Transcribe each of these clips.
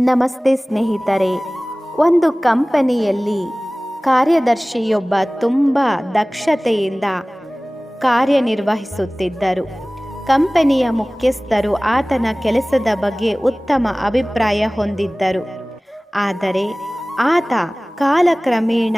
ನಮಸ್ತೆ ಸ್ನೇಹಿತರೆ, ಒಂದು ಕಂಪನಿಯಲ್ಲಿ ಕಾರ್ಯದರ್ಶಿಯೊಬ್ಬ ತುಂಬ ದಕ್ಷತೆಯಿಂದ ಕಾರ್ಯನಿರ್ವಹಿಸುತ್ತಿದ್ದರು. ಕಂಪನಿಯ ಮುಖ್ಯಸ್ಥರು ಆತನ ಕೆಲಸದ ಬಗ್ಗೆ ಉತ್ತಮ ಅಭಿಪ್ರಾಯ ಹೊಂದಿದ್ದರು. ಆದರೆ ಆತ ಕಾಲಕ್ರಮೇಣ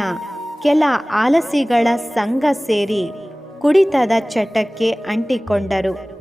ಕೆಲ ಆಲಸಿಗಳ ಸಂಘ ಸೇರಿ ಕುಡಿತದ ಚಟಕ್ಕೆ ಅಂಟಿಕೊಂಡರು.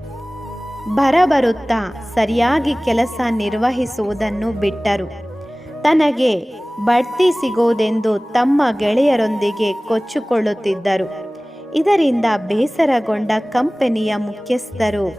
ಬರಬರುತ್ತಾ ಸರಿಯಾಗಿ ಕೆಲಸ ನಿರ್ವಹಿಸುವುದನ್ನು ಬಿಟ್ಟರು. ತನಗೆ ಬಡ್ತಿ ಸಿಗೋದೆಂದು ತಮ್ಮ ಗೆಳೆಯರೊಂದಿಗೆ ಕೊಚ್ಚಿಕೊಳ್ಳುತ್ತಿದ್ದರು. ಇದರಿಂದ ಬೇಸರಗೊಂಡ ಕಂಪನಿಯ ಮುಖ್ಯಸ್ಥರು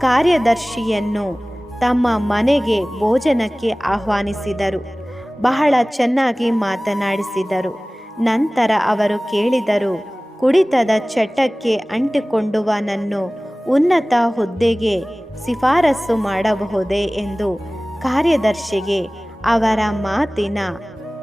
ಕಾರ್ಯದರ್ಶಿಯನ್ನು ತಮ್ಮ ಮನೆಗೆ ಭೋಜನಕ್ಕೆ ಆಹ್ವಾನಿಸಿದರು. ಬಹಳ ಚೆನ್ನಾಗಿ ಮಾತನಾಡಿಸಿದರು. ನಂತರ ಅವರು ಕೇಳಿದರು, ಕುಡಿತದ ಚಟಕ್ಕೆ ಅಂಟಿಕೊಂಡುವನನ್ನು ಉನ್ನತ ಹುದ್ದೆಗೆ ಶಿಫಾರಸು ಮಾಡಬಹುದೇ ಎಂದು ಕಾರ್ಯದರ್ಶಿಗೆ ಅವರ ಮಾತಿನ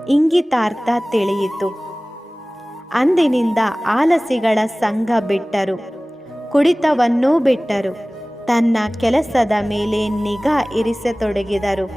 ಇಂಗಿತಾರ್ಥ ತಿಳಿಯಿತು. ಅಂದಿನಿಂದ ಆಲಸಿಗಳ ಸಂಘ ಬಿಟ್ಟರು, ಕುಡಿತವನ್ನೂ ಬಿಟ್ಟರು, ತನ್ನ ಕೆಲಸದ ಮೇಲೆ ನಿಗಾ ಇರಿಸತೊಡಗಿದರು.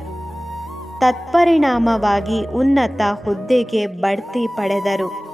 ತತ್ಪರಿಣಾಮವಾಗಿ ಉನ್ನತ ಹುದ್ದೆಗೆ ಬಡ್ತಿ ಪಡೆದರು.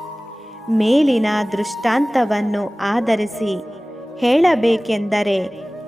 ಮೇಲಿನ ದೃಷ್ಟಾಂತವನ್ನು ಆಧರಿಸಿ ಹೇಳಬೇಕೆಂದರೆ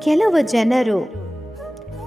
ಕೆಲವು ಜನರು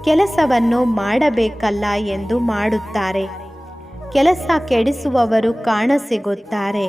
ಕೆಲಸವನ್ನು ಮಾಡಬೇಕಲ್ಲ ಎಂದು ಮಾಡುತ್ತಾರೆ. ಕೆಲಸ ಕೆಡಿಸುವವರು ಕಾಣಸಿಗುತ್ತಾರೆ.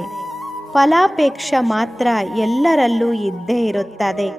ಫಲಾಪೇಕ್ಷ ಮಾತ್ರ ಎಲ್ಲರಲ್ಲೂ ಇದ್ದೇ ಇರುತ್ತದೆ.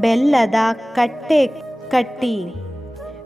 ಬೆಲ್ಲದ ಕಟ್ಟೆ ಕಟ್ಟಿ,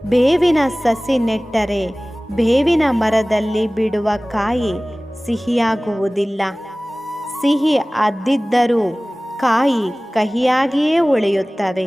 ಬೇವಿನ ಸಸಿ ನೆಟ್ಟರೆ ಬೇವಿನ ಮರದಲ್ಲಿ ಬಿಡುವ ಕಾಯಿ ಸಿಹಿಯಾಗುವುದಿಲ್ಲ. ಸಿಹಿ ಅದ್ದಿದ್ದರೂ ಕಾಯಿ ಕಹಿಯಾಗಿಯೇ ಉಳಿಯುತ್ತವೆ.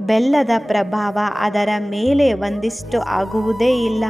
ಬೆಲ್ಲದ ಪ್ರಭಾವ ಅದರ ಮೇಲೆ ಒಂದಿಷ್ಟು ಆಗುವುದೇ ಇಲ್ಲ.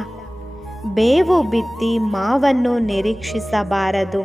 ಬೇವು ಬಿತ್ತಿ ಮಾವನ್ನು ನಿರೀಕ್ಷಿಸಬಾರದು.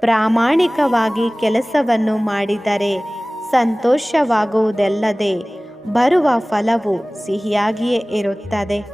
ಪ್ರಾಮಾಣಿಕವಾಗಿ ಕೆಲಸವನ್ನು ಮಾಡಿದರೆ ಸಂತೋಷವಾಗುವುದಲ್ಲದೆ ಬರುವ ಫಲವು ಸಿಹಿಯಾಗಿಯೇ ಇರುತ್ತದೆ.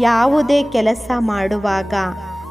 ಯಾವುದೇ ಕೆಲಸ ಮಾಡುವಾಗ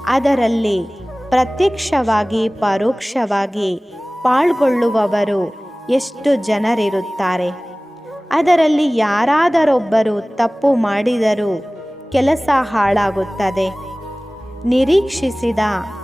ಅದರಲ್ಲಿ ಪ್ರತ್ಯಕ್ಷವಾಗಿ ಪರೋಕ್ಷವಾಗಿ ಪಾಲ್ಗೊಳ್ಳುವವರು ಎಷ್ಟು ಜನರಿರುತ್ತಾರೆ. ಅದರಲ್ಲಿ ಯಾರಾದರೊಬ್ಬರು ತಪ್ಪು ಮಾಡಿದರೂ ಕೆಲಸ ಹಾಳಾಗುತ್ತದೆ. ನಿರೀಕ್ಷಿಸಿದ,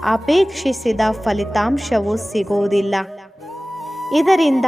ಅಪೇಕ್ಷಿಸಿದ ಫಲಿತಾಂಶವು ಸಿಗುವುದಿಲ್ಲ. ಇದರಿಂದ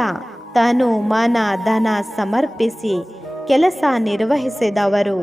ತನು ಮನ, ಧನ ಸಮರ್ಪಿಸಿ ಕೆಲಸ ನಿರ್ವಹಿಸಿದವರು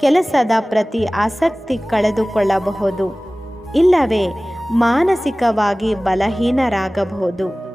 ಕೆಲಸದ ಪ್ರತಿ ಆಸಕ್ತಿ ಕಳೆದುಕೊಳ್ಳಬಹುದು. ಇಲ್ಲವೇ ಮಾನಸಿಕವಾಗಿ ಬಲಹೀನರಾಗಬಹುದು.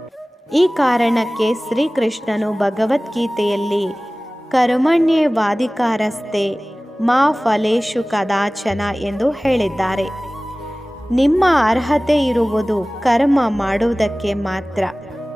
ಈ ಕಾರಣಕ್ಕೆ ಶ್ರೀಕೃಷ್ಣನು ಭಗವದ್ಗೀತೆಯಲ್ಲಿ ಕರ್ಮಣ್ಯವಾಧಿಕಾರಸ್ಥೆ ಮಾ ಫಲೇಶು ಕದಾಚನ ಎಂದು ಹೇಳಿದ್ದಾರೆ. ನಿಮ್ಮ ಅರ್ಹತೆ ಇರುವುದು ಕರ್ಮ ಮಾಡುವುದಕ್ಕೆ ಮಾತ್ರ,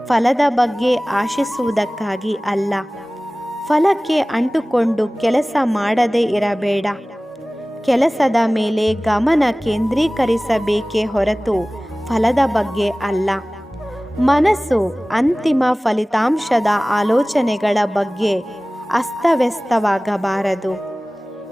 ಫಲದ ಬಗ್ಗೆ ಆಶಿಸುವುದಕ್ಕಾಗಿ ಅಲ್ಲ. ಫಲಕ್ಕೆ ಅಂಟುಕೊಂಡು ಕೆಲಸ ಮಾಡದೇ ಇರಬೇಡ. ಕೆಲಸದ ಮೇಲೆ ಗಮನ ಕೇಂದ್ರೀಕರಿಸಬೇಕೇ ಹೊರತು ಫಲದ ಬಗ್ಗೆ ಅಲ್ಲ. ಮನಸ್ಸು ಅಂತಿಮ ಫಲಿತಾಂಶದ ಆಲೋಚನೆಗಳ ಬಗ್ಗೆ ಅಸ್ತವ್ಯಸ್ತವಾಗಬಾರದು.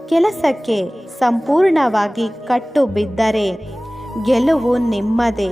ಕೆಲಸಕ್ಕೆ ಸಂಪೂರ್ಣವಾಗಿ ಕಟ್ಟು ಬಿದ್ದರೆ ಗೆಲುವು ನಿಮ್ಮದೇ.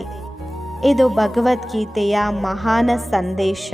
ಇದು ಭಗವದ್ಗೀತೆಯ ಮಹಾನ ಸಂದೇಶ.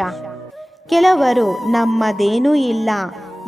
ಕೆಲವರು ನಮ್ಮದೇನೂ ಇಲ್ಲ,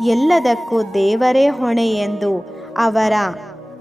ಎಲ್ಲದಕ್ಕೂ ದೇವರೇ ಹೊಣೆ ಎಂದು ಅವರ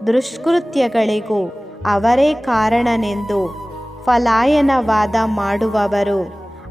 ದುಷ್ಕೃತ್ಯಗಳಿಗೂ ಅವರೇ ಕಾರಣನೆಂದು ಫಲಾಯನವಾದ ಮಾಡುವವರು.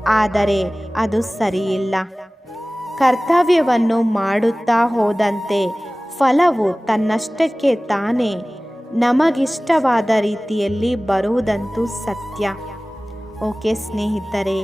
ಆದರೆ ಅದು ಸರಿಯಿಲ್ಲ. ಕರ್ತವ್ಯವನ್ನು ಮಾಡುತ್ತಾ ಹೋದಂತೆ ಫಲವು ತನ್ನಷ್ಟಕ್ಕೆ ತಾನೇ ನಮಗಿಷ್ಟವಾದ ರೀತಿಯಲ್ಲಿ ಬರುವುದಂತೂ ಸತ್ಯ. ಓಕೆ ಸ್ನೇಹಿತರೆ,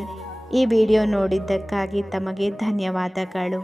ಈ ವಿಡಿಯೋ ನೋಡಿದ್ದಕ್ಕಾಗಿ ತಮಗೆ ಧನ್ಯವಾದಗಳು.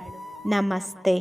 ನಮಸ್ತೆ.